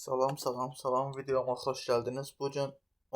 Salam, salam, salam. Videoma xoş gəldiniz. Bu gün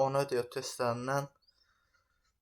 ona diyor testlərindən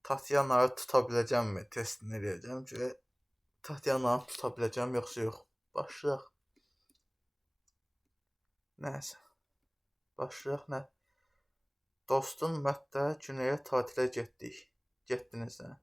Tatyana'yı tuta biləcəmmi testini eləyəcəm ki, Tatyana'nı tuta biləcəm yoxsa yox. Başlayaq. Nəysə. Başlayaq nə? Dostum Mətdə günəyə tatilə getdik. Getdiniz nə?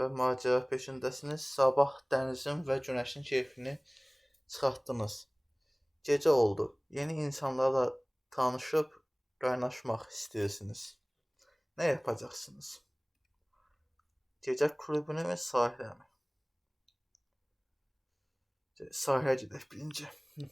Və macəra peşindəsiniz. Sabah dənizin və günəşin keyfini çıxartdınız. Gecə oldu. Yeni insanlarla tanışıb kaynaşmaq istəyirsiniz. Nə yapacaqsınız? Gecə klubuna mı, sahilə gedək birinci.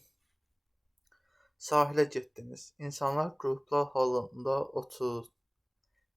Sahilə getdiniz. İnsanlar qruplar halında oturur.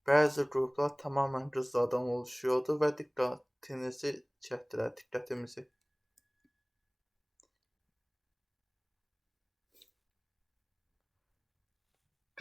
Bəzi qruplar tamamilə qızlardan oluşuyordu və diqqətinizi çəkdilər, diqqətimizi.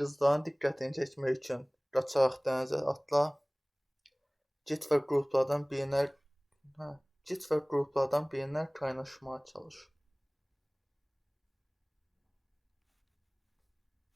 Qızların diqqətini çəkmək üçün qaçaraq dənizə atla. Git və qruplardan birinə hə, git və qruplardan birinə kaynaşmağa çalış.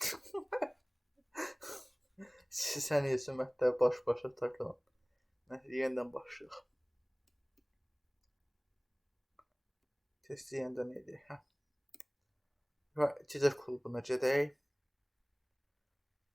Sən yesin məktəb baş-başa takılan. Nəysə, yenidən başlayaq. Testi yenidən edək. Hə. Və gecə klubuna gedək.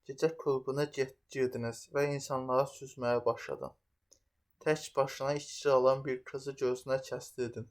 Gecə klubuna get girdiniz və insanlara süzməyə başladın. Tək başına içki alan bir kızı gözünə kəsdirdin.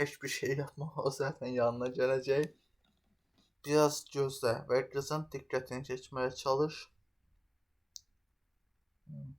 Heç bir şey yapma, o zaten yanına gələcək. Biraz gözlə və qızın diqqətini çəkməyə çalış.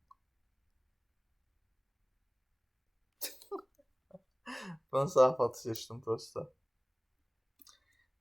Ben zarafat seçtim prosta.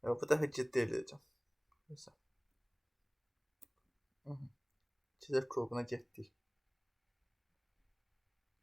Ya bu dəfə ciddi eləyəcəm. Neyse. Çizək klubuna getdik.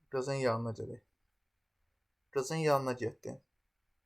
Qızın yanına gedək. Qızın yanına getdi.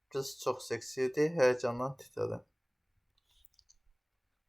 Qız çox seksi idi, həyəcandan titrədi.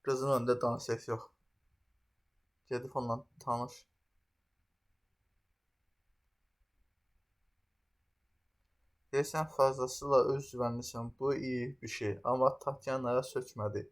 Qızın önündə dans et yox. Gedib onunla tanış. Deyəsən fazlasıyla özgüvənlisən. Bu iyi bir şey. Amma Tatyana'ya sökmədi.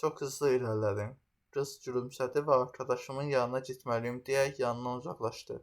Çox hızlı irəlilədin. Qız gülümsədi və arkadaşımın yanına getməliyim deyərək yanından uzaqlaşdı.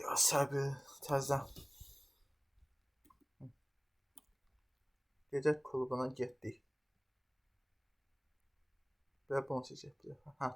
Ya səbir, təzə. Gecə klubuna getdik. Və bunu dəfə. Hə.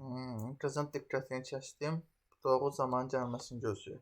Hmm, qızın diqqətini kəsdim. Doğru zaman gəlməsini gözləyir.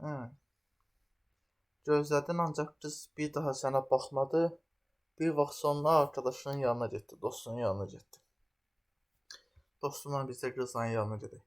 Hə. Gözlədin ancaq qız bir daha sənə baxmadı. Bir vaxt sonra arkadaşının yanına getdi, dostunun yanına getdi. Dostumla biz də qızların yanına gedək.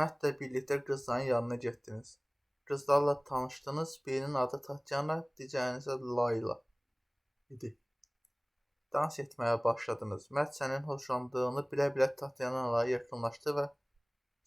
Məhdlə birlikdə qızların yanına getdiniz. Qızlarla tanışdınız. Birinin adı Tatyana, digərinizə Layla idi. Dans etməyə başladınız. Mərd sənin hoşlandığını bilə-bilə Tatyana'ya yaxınlaşdı və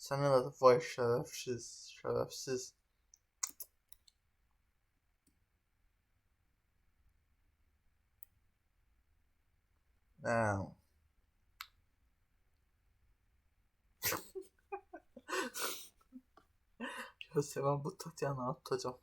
sənin adı vay şərəfsiz, şərəfsiz. Now. Gözlə ben bu Tatyana'yı tutacağım.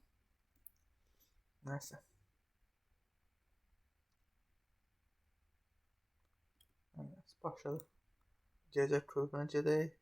Neyse. Başladı. Gece kulübüne gedək.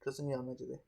Kızın yanına gedək.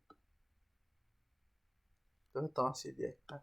Böyle dans edək. Hə.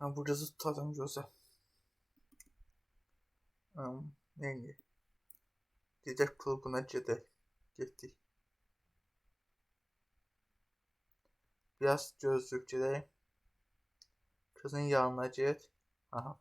Ben bu kızı tutacağım gözlə. Um, neydi? Gece klubuna gedək. Getdik. Biraz gözlük qızın yanına get. Aha.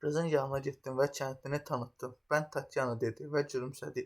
Qızın yanına getdim və kəndini tanıtdım. Mən Tatyana dedi və gülümsədi.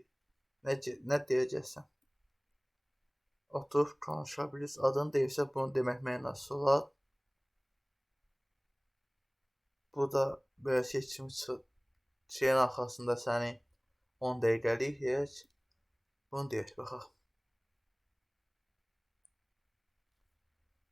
Nə, nə deyəcəksən? Otur, konuşa bilirsiz. Adını deyirsə bunu demək mənası olar. Bu da belə seçim şeyin arxasında səni 10 dəqiqəlik heç. Bunu deyək, baxaq.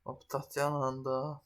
Hop, da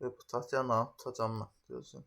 ve bu Tatyana'nı tutacağım ben diyorsun.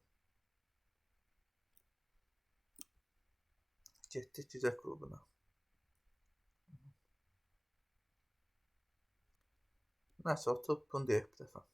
Getdik Cüce klubuna. Neyse oturup bunu deyip bir defa.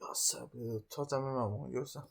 Ya sabır, tutacağım hemen onu görsen.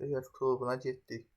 Diğer klubuna gittik.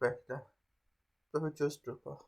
Bekle. Böyle göz bak.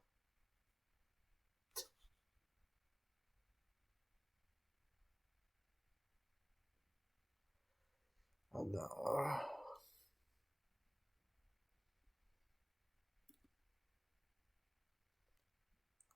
Allah.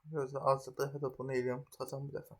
Gözü azı da hele bunu eləyəm, tutacağım bir dəfə.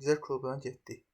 Diğer klubuna getdik.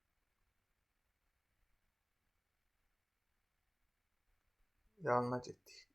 Yanına getdik.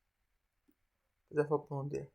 Dəfə bunu deyək.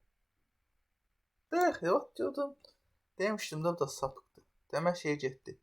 Deyək, yok diyordum. Demiştim de bu da sapıktı. Demək şey getdi.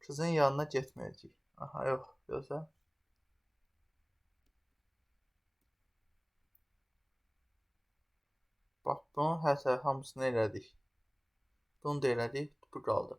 Kızın yanına getməyəcək. Aha yok, gözəl. Bax, bunun hər tərəf hamısını elədik. Bunu da elədik, bu qaldı.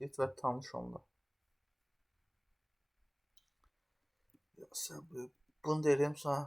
Get və tanış onunla. Ya sən bu, bunu deyirəm sonra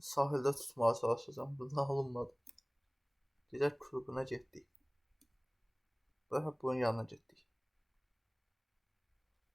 sahildə tutmağa çalışacağım. Bundan alınmadı. Gecə klubuna getdik. Daha bunun yanına getdik.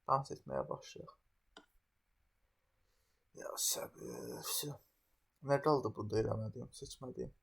Dans etməyə başlayaq. Ya səbir. Nə qaldı burada eləmədiyim, seçmədiyim.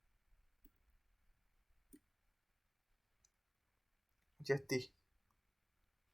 Getdik.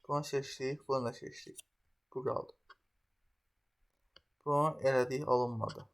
Bunu seçdik, bunu da seçdik. Bu qaldı. Bunu elədik, alınmadı.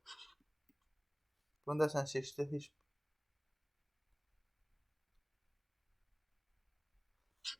Bunu da sən seçdi, heç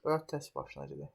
Böyle test başına gedək.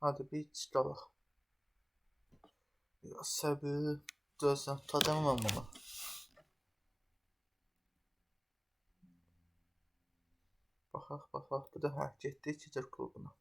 Hadi bir çıxalaq. Ya səbir. Gözlə, tutacağım bunu. Baxaq, baxaq. Bu da hə, getdik Çiçək klubuna.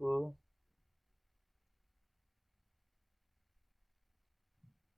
Bu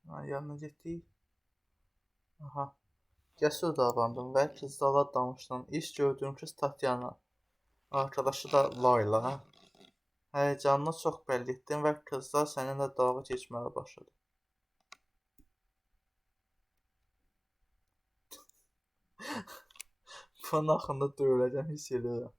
Ha, yanına getdik. Aha. Cəsur davrandım və qızlarla danışdım. İlk gördüyüm kız Tatyana. Arkadaşı da Layla. Həyəcanını çox bəlli etdin və qızlar səninlə dalga keçməyə başladı. Bunun haqqında döyüləcəm hiss edirəm.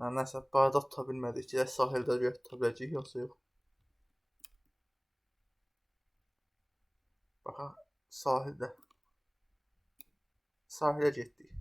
Ha, Nəsə, barda tuta bilmədik. Gələk sahildə bir tuta biləcəyik, yoxsa yox. Baxa, sahildə. Sahilə getdik.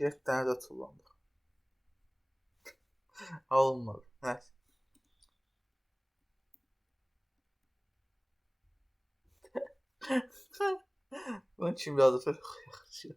Deyək dənizə tullandıq. Alınmadı. Nəsə. Bunun kim yazdı böyle yaxşı.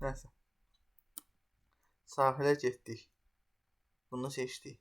Neyse. Sahile getdik. Bunu seçdik.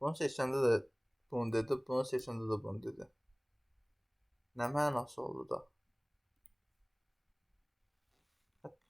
Bunu seçəndə də bunu dedi, bunu seçəndə də bunu dedi. Nə mənası oldu da?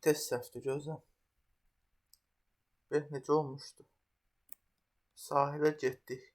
Test səhvdir gözlə. Bəh necə olmuşdu? Sahilə getdik.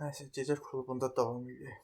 Nəysə, gecə klubunda davam edək.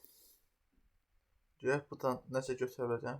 Görək buradan nəsə götürə.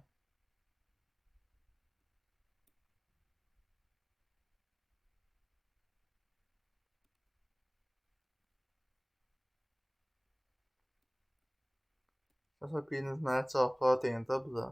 Mesela biriniz mənə cavablar deyin də bu da.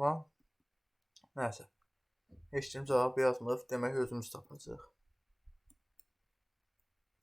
Lan. Nəysə. Heç kim cavab yazmır. Demək özümüz tapacağıq.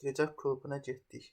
Gecə klubuna getdik.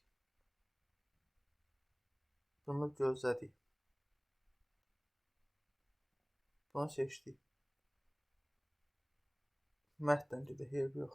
Bunu gözlədik. Bunu seçdik. Məhddən gedək, eyb yox.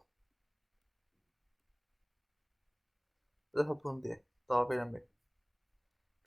Dəfə bunu deyək, dava eləmək.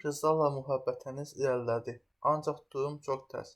Qızlarla mühabbətiniz irəlilədi, ancaq durum çox tərs.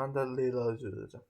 Mən də Leyla üzüləcəm.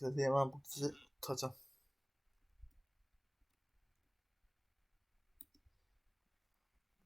Dedim ben bu kızı tutacağım.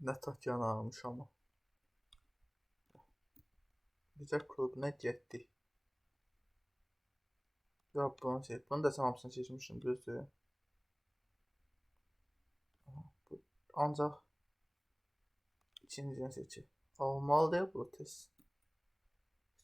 Ne Tatyana almış ama. Güzel klubuna gitti. Ya bunu şey, bunu da hamısını seçmişim düzdür. Ancaq ikincini seçir. Olmalı değil bu test.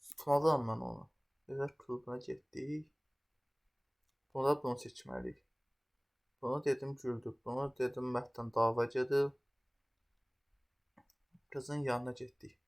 Tutmalıyam mən onu. Güzel klubuna getdik. Burada bunu seçməliyik. Bunu dedim güldük. Bunu dedim Məhddən dava gedir. Qızın yanına getdik.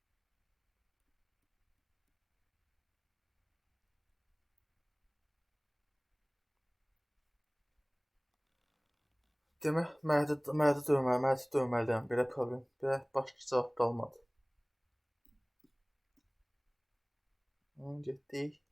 Demək, Məhdi, Məhdi döyməli, Məhdi dövməliyəm. Belə problem. Belə başqa cavab qalmadı. Getdik.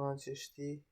Bunu seçdik.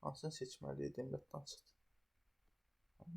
Hansını seçməli idim yaddan çıxdı.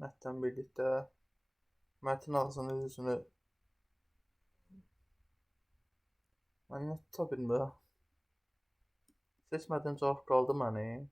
Məhddən birlikdə Mərdin ağzını üzünü Mən nə tuta bilmirəm. Seçmədiyim cavab qaldı mənim.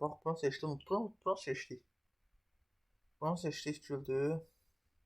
Bax, bunu seçdim. Bunu, bunu seçdik. Bunu seçdik, güldü.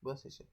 Bunu seçdik.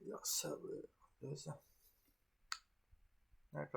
Ya sabır. Gözlə. Nə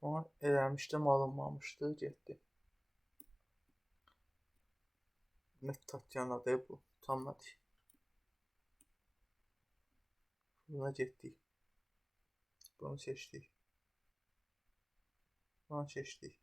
qaldı? Bunu eləmişdim, alınmamışdı, getdi. Nə Tatyanadır bu, utanmadı. Buna getdik. Bunu seçdik. Bunu seçdik.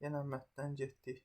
Yenə mətdən getdik.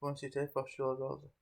Bunu seçək başqa qaldı.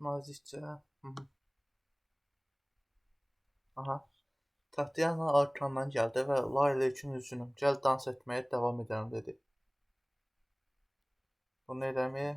Nazikcə. Hı -hı. Aha. Tatyana arkamdan gəldi və Layla üçün üzünüm. Gəl dans etməyə davam edəlim dedi. Bunu eləməyə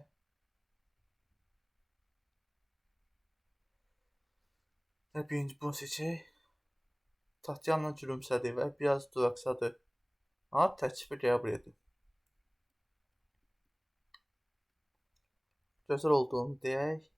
və birinci bunu seçək. Tatyana gülümsədi və biraz duraksadı. Amma təklifi qəbul edin. Gözəl olduğunu deyək.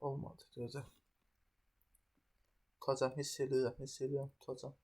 Olmadı, gözəl. Tutacağım, hiss edirəm, hiss edirəm, tutacağım.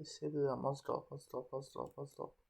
Hiss edirəm, az qalıb, az qalıb, az qalıb, az qalıb.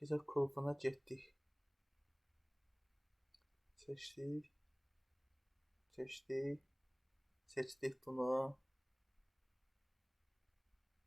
Gecə klubuna getdik. Seçdik. Seçdik. Seçdik bunu.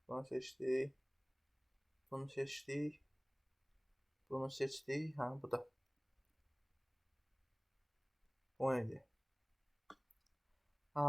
Bunu seçdik. Bunu seçdik. Bunu seçdik. Ha bu da. O neydi? Ha.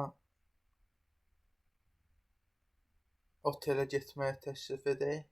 Otelə getməyə təklif edək.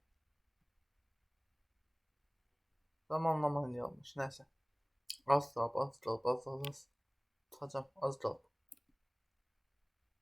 Zamanlama yanlış. Nəysə. Az qalıb, az qalıb, az qalıb. Az. Tutacağım, az qalıb.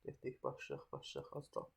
Getdik, başlayaq, başlayaq, az qalıb.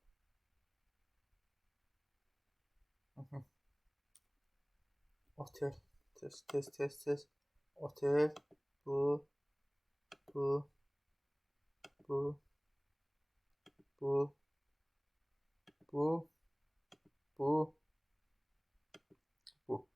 Otel. Tez, tez, tez, tez. Otel. Bu. Bu. Bu. Bu. Bu. Bu bu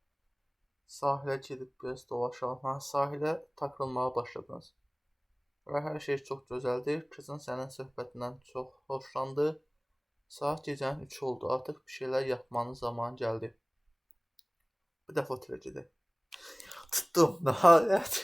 sahilə gedib biraz dolaşalım. Ha, sahilə takılmağa başladınız. Və hər şey çox gözəldir. Qızın sənin söhbətindən çox xoşlandı. Saat gecənin 3 oldu. Artıq bir şeylər yapmanın zamanı gəldi. Bir dəfə gedək. Tutdum. Nəhayət.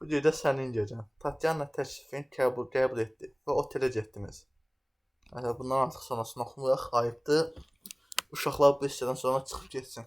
Bu gecə sənin gecən. Tatyana təklifini qəbul, qəbul etdi və otelə getdiniz. Yəni bundan artıq sonrasını oxumayaq, ayıbdır. Uşaqlar bu hissədən sonra çıxıb getsin.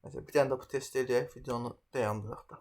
Nəysə, bir dənə də bu test eləyək, videonu dayandıraq da.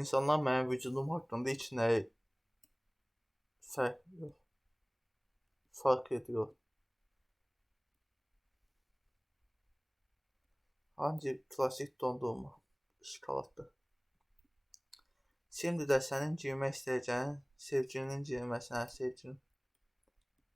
İnsanlar mənim vücudum haqqında heç nəyi fərq. Fark ediyor. Hangi klasik dondurma? Şokoladdır. Şimdi də sənin giymək istəyəcəyin sevgilinin giyinməsinə sevgilin.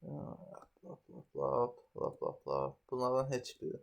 Lap lap lap lap lap lap. Bunlardan heç biri.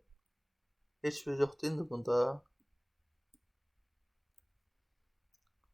Heç biri yoxdur indi bunda.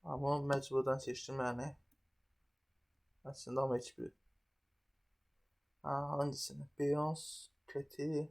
Amma məcburdan seçdim yəni. Əslində amma heç biri. Ha, hangisini? Beyaz, keti,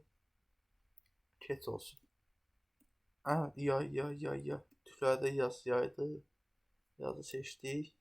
ket olsun. Ha, ya ya ya ya. Tüklerde yaz yaydı. Yazı seçtik.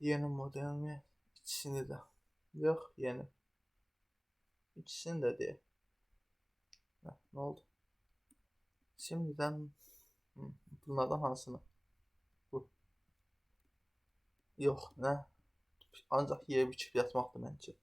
Yeni model mi? İkisini de. Yok yeni. İkisini de değil. Ne oldu? Şimdiden Hı, bunlardan hansını? Bu. Yok ne? Ancaq yeyib içib yatmaqdır məncə.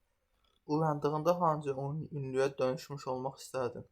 Uyandığında hancı onun ünlüyə dönüşmüş olmaq istərdin?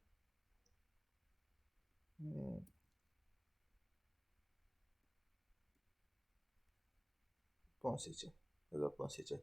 Hmm. Bunu seçək. Ya da bunu seçək.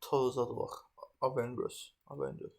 Tozadı bax. Avengers. Avengers.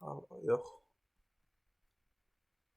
Aa, Yox.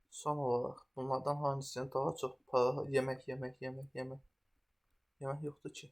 Son olarak bunlardan hangisini daha çok para yemek yemek yemek yemek yemek yoktu ki.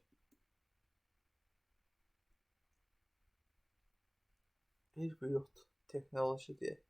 Bir bir yoktu. Teknoloji diye.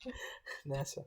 Neyse.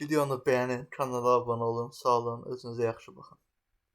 Videonu beğenin, kanala abone olun, sağ olun, özünüzə yaxşı baxın.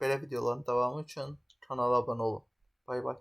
Belə videoların davamı üçün kanala abone olun. Bay bay.